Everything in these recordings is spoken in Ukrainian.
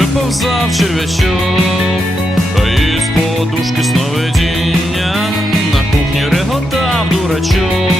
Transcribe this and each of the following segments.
виповзав черв'ячок, а із подушки сновидіння на кухні реготав дурачок,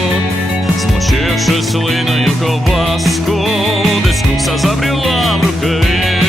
змочивши слиною ковбаску, десь кукса забріла в рукаві,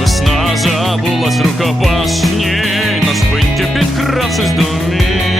весна забулась в рукопашні, на спинці підкравшись до мій.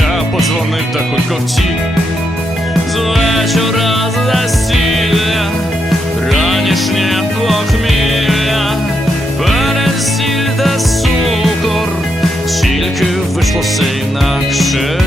Я подзвонив та хутко втік тільки вийшло все інакше,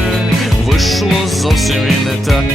вийшло зовсім і не так.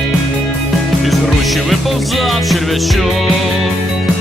Із груші виповзав черв'ячок,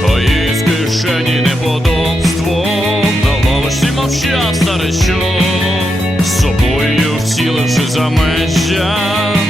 а із кишені неподобство, на лавочці мовчав старичок, з собою вціливши за межа,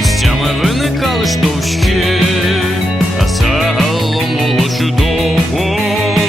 з тями виникали штовчки, а загалом було чудово,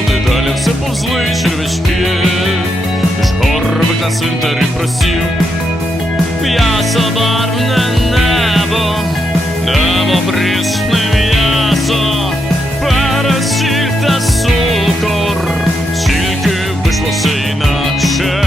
дедалі все повзли червячки, ж горбик на цвинтарі просів, Обрісне м'ясо, пересіль та цукор, тільки вийшло все інакше,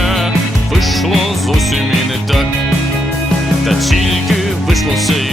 зовсім і не так, та тільки вийшло все.